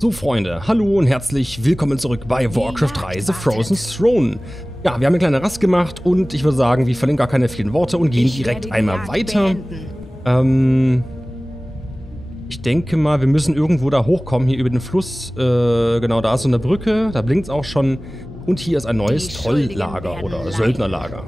So Freunde, hallo und herzlich willkommen zurück bei Warcraft 3 The Frozen Throne. Ja, wir haben eine kleine Rast gemacht und ich würde sagen, wir verlieren gar keine vielen Worte und gehen direkt einmal weiter. Ähm, ich denke mal, wir müssen irgendwo da hochkommen, hier über den Fluss. Äh, genau, da ist so eine Brücke, da blinkt es auch schon. Und hier ist ein neues Trolllager oder Söldnerlager.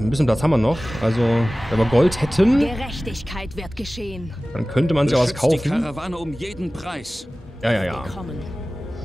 Ein bisschen Platz haben wir noch. Also, wenn wir Gold hätten, Gerechtigkeit wird geschehen. dann könnte man sich auch was Beschützt die kaufen. Karawane um jeden Preis. Ja, ja, ja.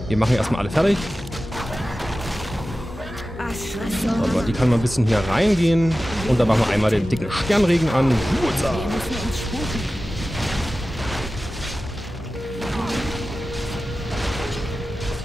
Wir machen erstmal alle fertig. Aber die kann mal ein bisschen hier reingehen. Und dann machen wir einmal den dicken Sternregen an.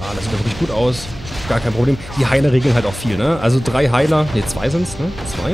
Ah, das sieht ja wirklich gut aus. Gar kein Problem. Die Heiler regeln halt auch viel, ne? Also drei Heiler, ne, zwei sind's, ne? Zwei?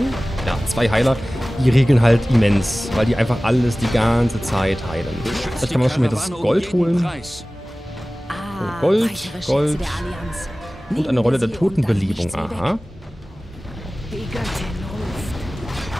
Ja, zwei Heiler. Die regeln halt immens, weil die einfach alles die ganze Zeit heilen. Vielleicht kann man schon wieder das Gold holen. Ah, Gold, Schätze Gold. Allianz. Und eine Rolle der Totenbelebung. Aha.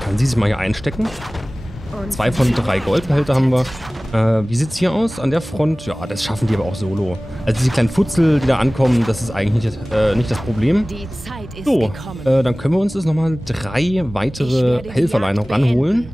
Kann sie sich mal hier einstecken? Zwei von drei Goldbehälter haben wir. Äh, wie sieht's hier aus? An der Front? Ja, das schaffen die aber auch solo. Also diese kleinen Futzel, die da ankommen, das ist eigentlich nicht, das- äh, nicht das Problem. So, äh, dann können wir uns jetzt nochmal drei weitere Helferlein noch ranholen.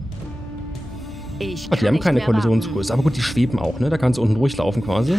Ach, die haben keine Kollisionsgröße. Aber gut, die schweben auch, ne? Da kannst du unten durchlaufen quasi.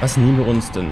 Was nehmen wir uns denn?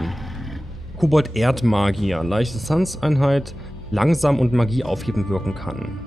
Kobold Erdmagier. Leichte Distanzeinheit. Langsam und Magie aufheben wirken kann.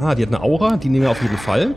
Ah, die hat eine Aura. Die nehmen wir auf jeden Fall.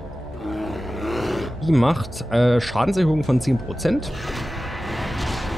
Die macht äh, Schadenserhöhung von 10%.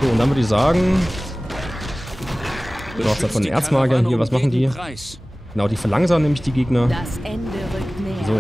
So, und dann würde ich sagen... Du hast da von den Karawane hier. Was machen die? Genau, die verlangsamen nämlich die Gegner. Das Ende rückt näher. So.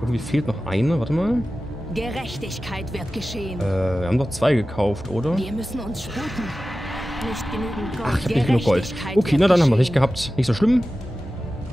Irgendwie fehlt noch eine. Warte mal. Gerechtigkeit wird geschehen. Äh, wir haben doch zwei gekauft, oder? Wir müssen uns sputen. Nicht genügend Gold. Ach, ich hab nicht genug Gold. Okay, na dann haben wir recht gehabt. Nicht so schlimm.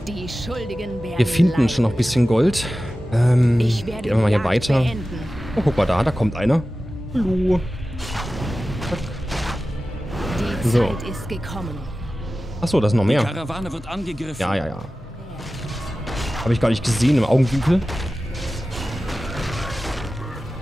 Die Schuldigen werden Wir finden schon noch ein bisschen Gold. Ähm, Ich werde gehen wir mal hier weiter. beenden. Oh, guck mal da, da kommt einer. Hallo. Die So. Zeit ist gekommen. Achso, da ist noch mehr. Karawane wird angegriffen. Ja, ja, ja. Habe ich gar nicht gesehen im Augenwinkel.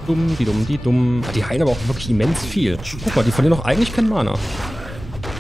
Dumm, die dumm, die dumm. Ah, Die heilen aber auch wirklich immens viel. Guck mal, die verlieren doch eigentlich kein Mana.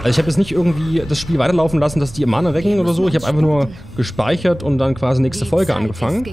Also ich habe jetzt nicht irgendwie das Spiel weiterlaufen lassen, dass die Mana recken oder so. Ich habe einfach nur gespeichert und dann quasi nächste Folge angefangen.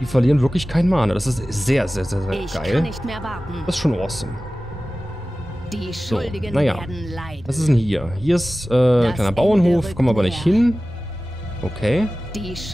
Die verlieren wirklich kein Mana. Das ist sehr, sehr, sehr, sehr geil. Das ist schon awesome. Die Schuldigen naja. Was ist denn hier? Hier ist äh, kleiner Bauernhof. Kommen wir aber nicht hin. Okay.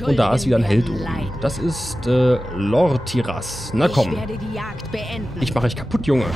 Und da ist wieder ein Held oben. Das ist äh, Lortiras. Na komm. Ich mache euch kaputt, Junge.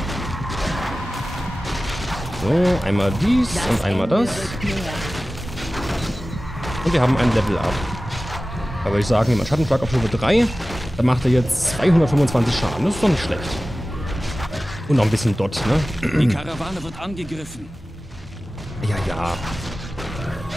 So, einmal dies und einmal das. Und wir haben ein Level up. Da würde ich sagen, jemand Schattenschlag auf Stufe 3. Da macht er jetzt 225 Schaden. Das ist doch nicht schlecht. Und noch ein bisschen Dot, ne? Die Karawane wird angegriffen. Ja, ja.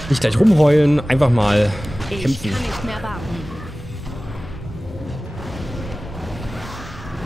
Nicht gleich rumheulen, einfach mal Ich kämpfen. kann nicht mehr warten.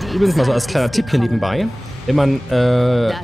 Die Übrigens mal so als kleiner Tipp hier nebenbei. Wenn man, äh, ja,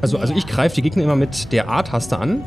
also, also ich greife die Gegner immer mit der A-Taste an.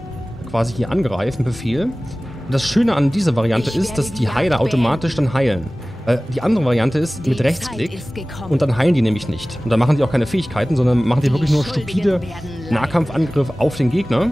Quasi hier angreifen, Befehl. Und das Schöne an dieser Variante ist, dass die Heiler automatisch dann heilen. Weil die andere Variante ist mit Rechtsklick und dann heilen die nämlich nicht. Und dann machen die auch keine Fähigkeiten, sondern machen die, wirklich nur stupide werden leiden. Nahkampfangriff auf den Gegner.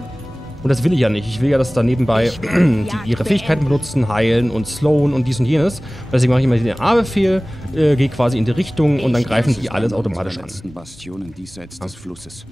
Und das will ich ja nicht. Ich will ja, dass da nebenbei die ihre Fähigkeiten benutzen, heilen und slowen und dies und jenes. Und deswegen mache ich immer den A-Befehl, äh, gehe quasi in die Richtung und dann greifen die alles automatisch an. Bastionen diesseits des Flusses.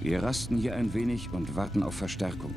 Wir rasten hier ein wenig und warten auf Verstärkung.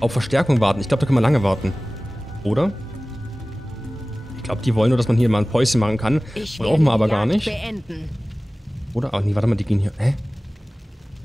Auf Verstärkung warten. Ich glaube, da können wir lange warten. Oder? Ich glaube, die wollen nur, dass man hier mal ein Päuschen machen kann. Brauchen wir aber gar nicht. Beenden. Oder? Ah, nee, warte mal, die gehen hier. Hä?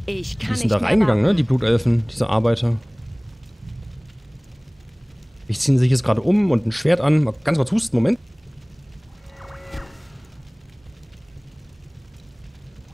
Ich kann Die sind nicht da reingegangen, ne? Die Blutelfen, diese Arbeiter. Ich ziehe sich jetzt gerade um und ein Schwert an. Mal ganz kurz husten, Moment.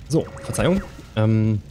So, Verzeihung. Ähm.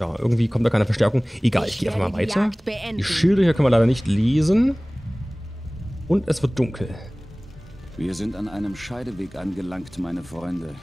Ja, irgendwie kommt da keine Verstärkung. Egal, ich, Ich gehe einfach mal die weiter. Beenden. Die Schilder hier können wir leider nicht lesen. Und es wird dunkel. Wir sind an einem Scheideweg angelangt, meine Freunde.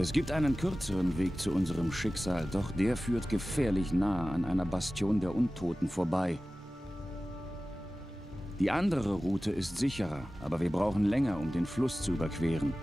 Es gibt einen kürzeren Weg zu unserem Schicksal, doch der führt gefährlich nah an einer Bastion der Untoten vorbei. Die andere Route ist sicherer, aber wir brauchen länger, um den Fluss zu überqueren.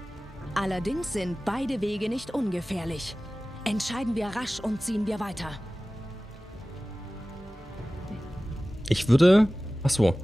Allerdings sind beide Wege nicht ungefährlich. Entscheiden wir rasch und ziehen wir weiter. Ich würde... Achso.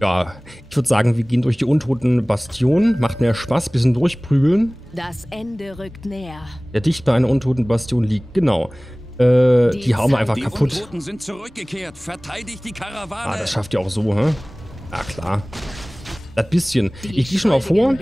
Ja, ich würde sagen, wir gehen durch die untoten Bastion. Macht mehr Spaß, bisschen durchprügeln. Das Ende rückt näher. Der dicht bei einer untoten Bastion liegt. Genau. Äh, die, Die hauen wir einfach Die kaputt. Untoten sind zurückgekehrt. Verteidigt die Karawane. Ah, das schafft ihr auch so, hä? Ja, klar. Das bisschen. Die ich gehe schon mal vor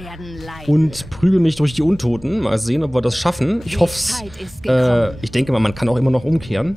und prügel mich durch die Untoten. Mal sehen, ob wir das schaffen. Ich. Zeit ist Äh, ich denke mal, man kann auch immer noch umkehren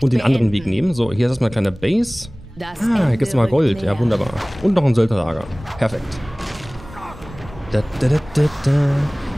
und den anderen beenden. Weg nehmen. So, hier ist erstmal eine kleine Base. Das Ah, hier gibt's mal Gold. Ja, wunderbar. Und noch ein Söldnerlager. Perfekt. Da, da, da, da, da.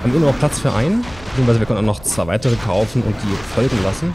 Haben wir nur noch Platz für einen? Beziehungsweise wir können auch noch zwei weitere kaufen und die folgen lassen.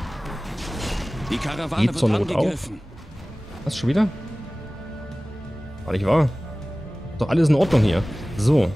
Die Karawane Geht zur Not auch. angegriffen. Was, schon wieder? War nicht wahr? Doch alles in Ordnung hier. So.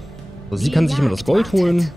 so sie Die kann sich immer das Gold wartet. holen.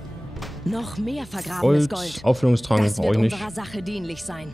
Noch mehr vergrabenes Gold, Gold. Auffüllungstrank Das brauche ich nicht. unserer Sache dienlich sein.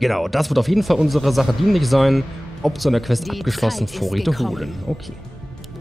Genau, das wird auf jeden Fall unserer Sache dienlich sein. Option Quest Die abgeschlossen, Zeit Vorräte holen. Okay.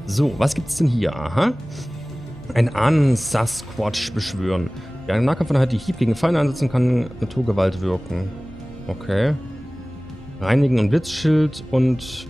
So, was gibt's denn hier? Aha. Ein Ahnen-Sasquatch beschwören. Ja, im Nahkampf halt die Hieb gegen Feinde einsetzen kann, Naturgewalt wirken. Okay. Reinigen und Blitzschild und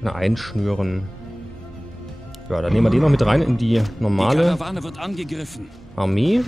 eine einschnüren. Ja, dann nehmen wir den noch mit rein in die normale. Armee.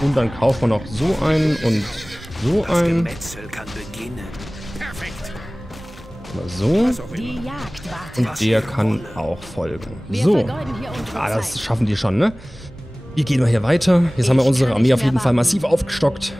Und dann kaufen wir noch so einen und so Das einen. Mal so. Und der kann auch folgen. Wir So. Ah, das schaffen die schon, ne? Wie gehen wir hier weiter? Jetzt haben wir unsere Armee auf jeden Fall massiv aufgestockt.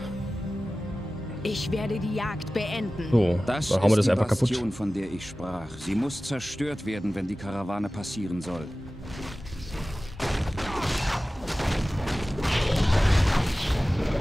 Ich werde die Jagd beenden. So, Das dann hauen wir ist das die einfach kaputt. Bastion, von der ich sprach. Sie muss zerstört werden, wenn die Karawane passieren soll.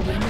Wir müssen uns Spuren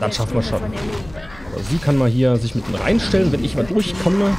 Das schaffen wir schon. Aber sie kann mal hier sich mitten reinstellen, wenn ich mal durchkomme.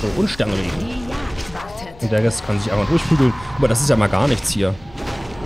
So, und Sterne legen. Und der Rest kann sich einfach durchprügeln. Aber das ist ja mal gar nichts hier.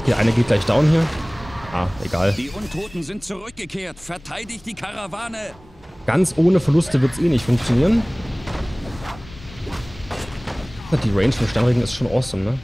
Okay, eine geht gleich down hier. Ah, egal. Die Untoten sind zurückgekehrt. Verteidigt die Karawane. Ganz ohne Verluste wird es eh nicht funktionieren. Die Range von Sternregen ist schon awesome, ne?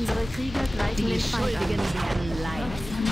Unsere Krieger greifen Die den Schuldigen werden leiden.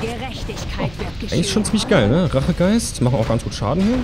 Gerechtigkeit wird geschehen. Eigentlich schon ziemlich geil, ne? Rachegeist, machen auch ganz gut Schaden hier.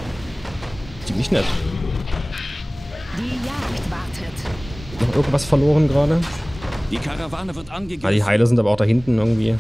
Ziemlich nett. Die Jagd wartet. Noch irgendwas verloren gerade? Die Karawane wird Ah, angegriffen. die Heiler sind aber auch da hinten irgendwie.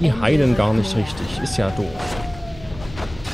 Die heilen gar nicht richtig. Ist ja doof.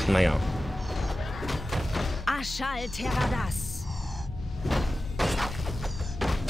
Naja. Aschal Terradas.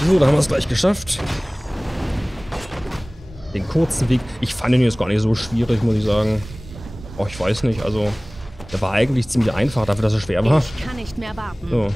So, da haben wir es gleich geschafft. Den kurzen Weg. Ich fand den jetzt gar nicht so schwierig, muss ich sagen. Oh, ich weiß nicht. Also, der war eigentlich ziemlich einfach dafür, dass er schwer war. Ich kann nicht mehr warten. So.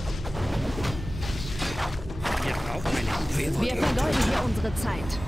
Wir vergeuden hier unsere Zeit.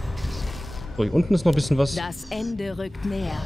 so, hier unten ist noch ein bisschen was. Das Ende rückt näher.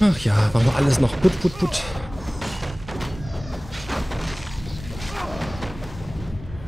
Ach ja, machen wir alles noch. Put, put, put.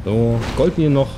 So, Goldmine noch.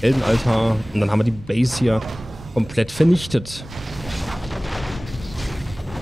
Heldenaltar. Und dann haben wir die Base hier komplett vernichtet.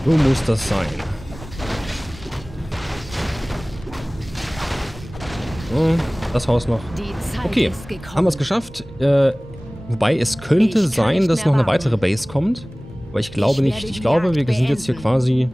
So muss das sein. So, das Haus noch. Okay, haben wir es geschafft. Äh, wobei es könnte sein, dass noch eine weitere Base kommt. Aber ich glaube Ich nicht. Ich glaube, wir sind jetzt hier quasi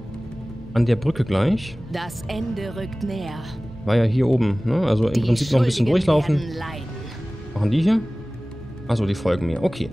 an der Brücke gleich. Das Ende rückt näher. War ja hier oben, ne? Also im Die Prinzip noch ein bisschen durchlaufen. Machen die hier? Achso, die folgen mir. Okay.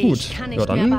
Gut. Ja, dann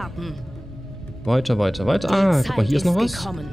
weiter, weiter, weiter. Die Ah, Zeit guck mal, hier ist noch was. Gekommen.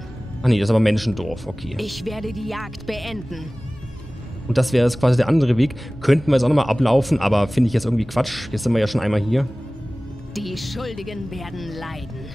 Ah nee, das ist aber Menschendorf. Okay. Ich werde die Jagd beenden. Und das wäre jetzt quasi der andere Weg. Könnten wir jetzt auch nochmal ablaufen, aber finde ich jetzt irgendwie Quatsch. Jetzt sind wir ja schon einmal hier. Die Schuldigen werden leiden.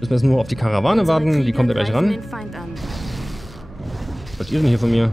Müssen wir jetzt nur auf die Karawane Unsere warten. Die kommt ja gleich ran. Was wollt ihr denn hier von mir?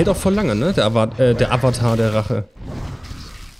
Hält auch voll lange, ne? Der, Avat äh, der Avatar der Rache.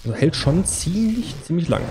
Also hält schon ziemlich, ziemlich lange.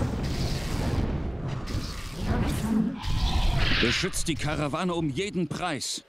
Beschützt die Karawane um jeden Preis.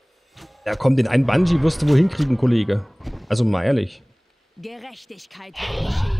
Ja komm, den einen Bungee wirst du wohl hinkriegen, Kollege. Also mal ehrlich. Gerechtigkeit.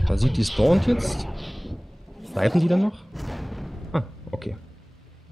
Man sieht, die spawnt jetzt. Bleiben die dann noch? Ah, okay.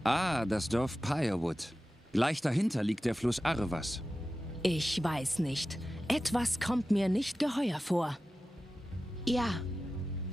Ah, das Dorf Pirewood. Gleich dahinter liegt der Fluss Arvas. Ich weiß nicht. Etwas kommt mir nicht geheuer vor. Ja,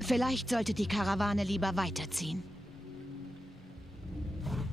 vielleicht sollte die Karawane lieber weiterziehen.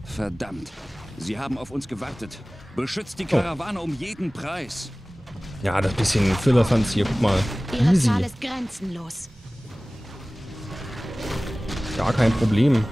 Verdammt. Sie haben auf uns gewartet. Beschützt die Karawane um jeden Preis. Ja, das bisschen Füllerfanz hier, guck mal. Ihre Easy. Zahl ist grenzenlos. Gar kein Problem.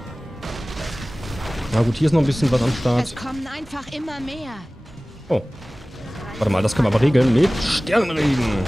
Na gut, hier ist noch ein bisschen was am Es Start. kommen einfach immer mehr. Oh. Warte mal, das können wir aber regeln mit Sternenregen.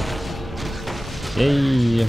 Yay.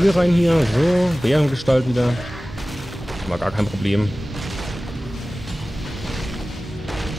Hier rein hier. So, Bärengestalt wieder. War gar kein Problem.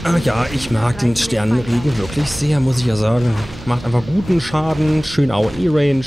Ah ja, ich mag den Sternenregen wirklich sehr, muss ich ja sagen. Macht einfach guten Schaden, schön AOE-Range.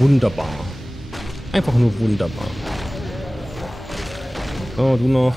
Wunderbar. Einfach nur wunderbar. So, du noch.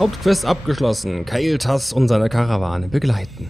Hauptquest abgeschlossen. Kael'thas und seine Karawane begleiten.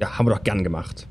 Ja, haben wir doch gern gemacht.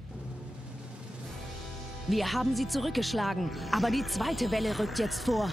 Wir haben sie zurückgeschlagen, aber die zweite Welle rückt jetzt vor.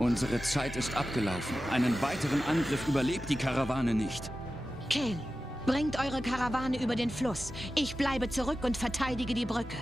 Unsere Zeit ist abgelaufen. Einen weiteren Angriff überlebt die Karawane nicht. Kale, bringt eure Karawane über den Fluss. Ich bleibe zurück und verteidige die Brücke.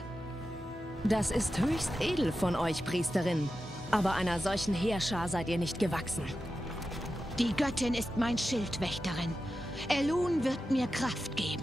Das ist höchst edel von euch, Priesterin. Aber einer solchen Heerschar seid ihr nicht gewachsen. Die Göttin ist mein Schildwächterin. Elun wird mir Kraft geben.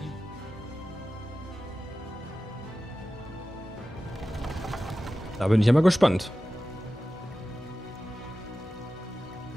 Da bin ich ja mal gespannt.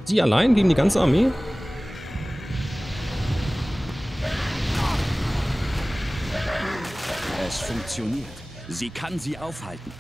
Sie allein gegen die ganze Armee? Es funktioniert. Sie kann sie aufhalten.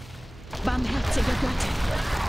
Barmherzige Göttin,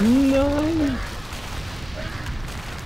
Nein.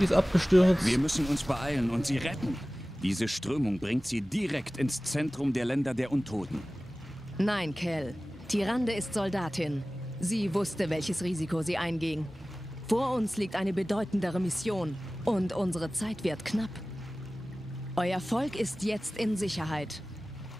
Die ist abgestürzt. Wir müssen uns beeilen und sie retten. Diese Strömung bringt sie direkt ins Zentrum der Länder der Untoten. Nein, Kel. Tirande ist Soldatin. Sie wusste, welches Risiko sie einging. Vor uns liegt eine bedeutendere Mission und unsere Zeit wird knapp. Euer Volk ist jetzt in Sicherheit.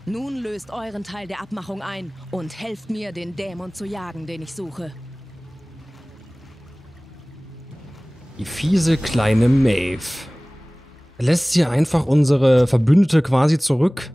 Nun löst euren Teil der Abmachung ein und helft mir, den Dämon zu jagen, den ich suche. Die fiese kleine Maeve. Lässt sie einfach unsere Verbündete quasi zurück,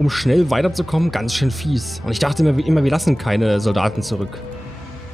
um schnell weiterzukommen. Ganz schön fies. Und ich dachte immer, immer, wir lassen keine Soldaten zurück.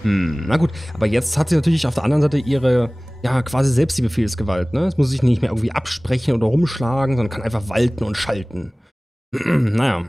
Hm, na gut. Aber jetzt hat sie natürlich auf der anderen Seite ihre, ja, quasi selbst die Befehlsgewalt, ne? Es muss sich nicht mehr irgendwie absprechen oder rumschlagen, sondern kann einfach walten und schalten. naja.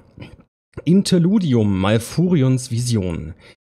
Interludium Malfurions Vision.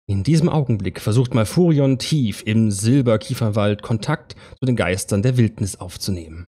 In diesem Augenblick versucht Malfurion tief im Silberkieferwald Kontakt zu den Geistern der Wildnis aufzunehmen.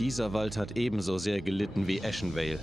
Dieser Wald hat ebenso sehr gelitten wie Ashenvale.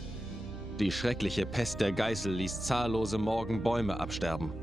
Die schreckliche Pest der Geißel ließ zahllose Morgen Bäume absterben.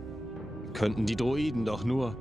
Könnten die Droiden doch nur.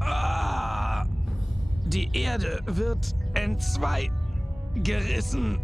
Ah, die Erde wird entzwei gerissen.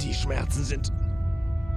Die Schmerzen sind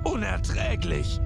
unerträglich.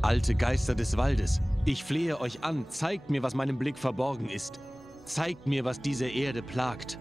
Alte Geister des Waldes, ich flehe euch an, zeigt mir, was meinem Blick verborgen ist. Zeigt mir, was diese Erde plagt.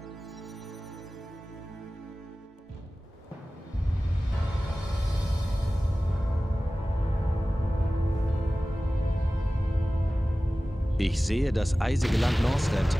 Ich sehe das eisige Land Northrend,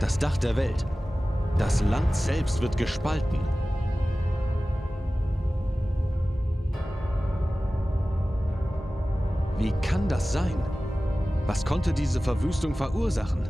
das Dach der Welt. Das Land selbst wird gespalten. Wie kann das sein? Was konnte diese Verwüstung verursachen?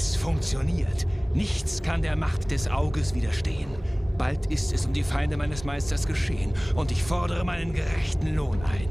Es funktioniert. Nichts kann der Macht des Auges widerstehen. Bald ist es um die Feinde meines Meisters geschehen und ich fordere meinen gerechten Lohn ein.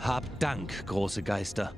Habt Dank, große Geister.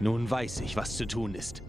Nun weiß ich, was zu tun ist.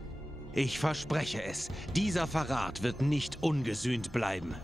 Ich verspreche es, dieser Verrat wird nicht ungesühnt bleiben.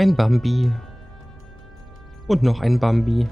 Ein Bambi. Und noch ein Bambi.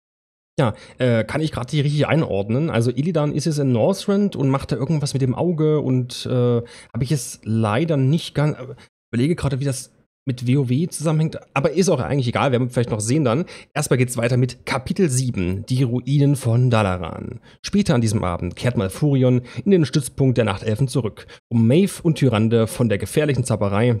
Ja, äh, kann ich gerade nicht richtig einordnen. Also Illidan ist jetzt in Northrend und macht da irgendwas mit dem Auge und äh, habe ich es leider nicht ganz. Äh, überlege gerade, wie das mit WoW zusammenhängt, aber ist auch eigentlich egal, werden wir vielleicht noch sehen dann. Erstmal geht's weiter mit Kapitel 7, die Ruinen von Dalaran. Später an diesem Abend kehrt Malfurion in den Stützpunkt der Nachtelfen zurück, um Maeve und Tyrande von der gefährlichen Zauberei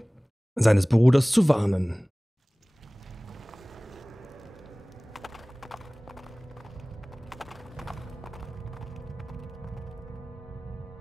seines Bruders zu warnen.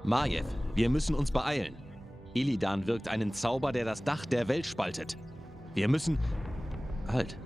Majev, wir müssen uns beeilen. Illidan wirkt einen Zauber, der das Dach der Welt spaltet. Wir müssen... Halt.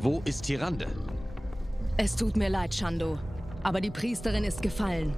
Wo ist Tyrande? Es tut mir leid, Shando, aber die Priesterin ist gefallen.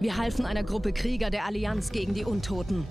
Wir halfen einer Gruppe Krieger der Allianz gegen die Untoten.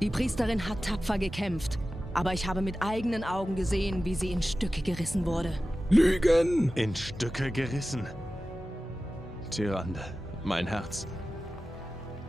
Die Priesterin hat tapfer gekämpft, aber ich habe mit eigenen Augen gesehen, wie sie in Stücke gerissen wurde. Lügen! In Stücke gerissen. Tyrande, mein Herz.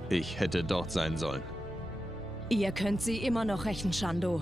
Ich hätte dort sein sollen. Ihr könnt sie immer noch rächen, Shando.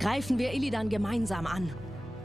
Greifen wir Illidan gemeinsam an.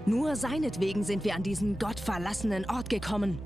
Nur seinetwegen sind wir an diesen gottverlassenen Ort gekommen.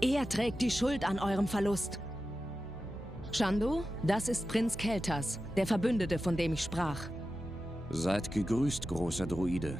Er trägt die Schuld an eurem Verlust. Shando, das ist Prinz Keltas, der Verbündete, von dem ich sprach. Seid gegrüßt, großer Druide.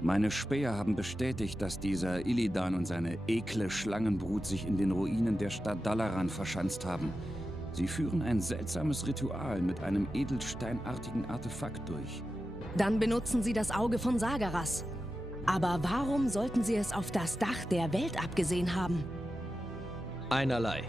Meine Späher haben bestätigt, dass dieser Illidan und seine ekle Schlangenbrut sich in den Ruinen der Stadt Dalaran verschanzt haben. Sie führen ein seltsames Ritual mit einem edelsteinartigen Artefakt durch. Dann benutzen sie das Auge von Sagaras. Aber warum sollten sie es auf das Dach der Welt abgesehen haben? Einerlei.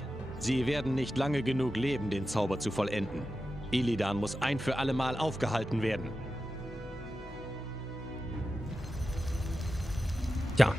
Sie werden nicht lange genug leben, den Zauber zu vollenden. Illidan muss ein für alle Mal aufgehalten werden. Ja,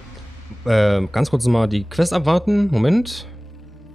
äh, ganz kurz nochmal die Quest abwarten. Moment.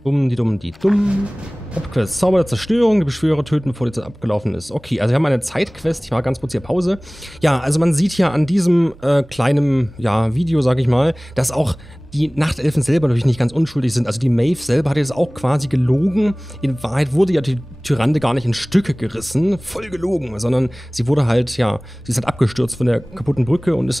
Dumm, die dumm, die dumm. Hauptquest. Zauber der Zerstörung. Die Beschwörer töten, bevor die Zeit abgelaufen ist. Okay, also wir haben eine Zeitquest. Ich mache ganz kurz hier Pause. Ja, also man sieht hier an diesem äh, kleinen ja, Video, sag ich mal, dass auch die Nachtelfen selber natürlich nicht ganz unschuldig sind. Also die Maeve selber hat jetzt auch quasi gelogen. In Wahrheit wurde ja die Tyrande gar nicht in Stücke gerissen, voll gelogen, sondern sie wurde halt, ja, sie ist halt abgestürzt von der kaputten Brücke und ist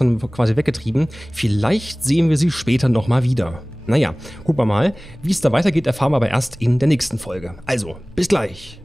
dann quasi weggetrieben. Vielleicht sehen wir sie später nochmal wieder. Naja, gucken wir mal. Wie es da weitergeht, erfahren wir aber erst in der nächsten Folge. Also, bis gleich.